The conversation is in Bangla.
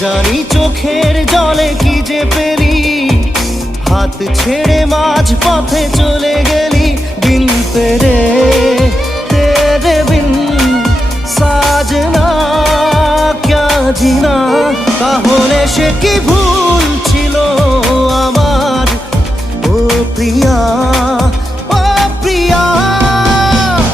জানি চোখের জলে কি যে পেলি। হাত ছেড়ে মাঝ পথে চলে গেলি। দিন পেরে, তেরে সাজনা ক্যা জিনা তাহলে সে কি ভুল ছিল আমার? ও প্রিয়া